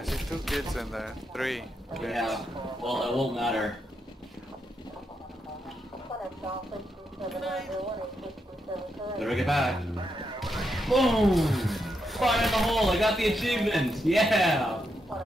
I see two kids in there. Three. Yeah. Well, it won't matter. Better get back. Mm. Boom! Fire in the hole, I got the achievement! Yeah!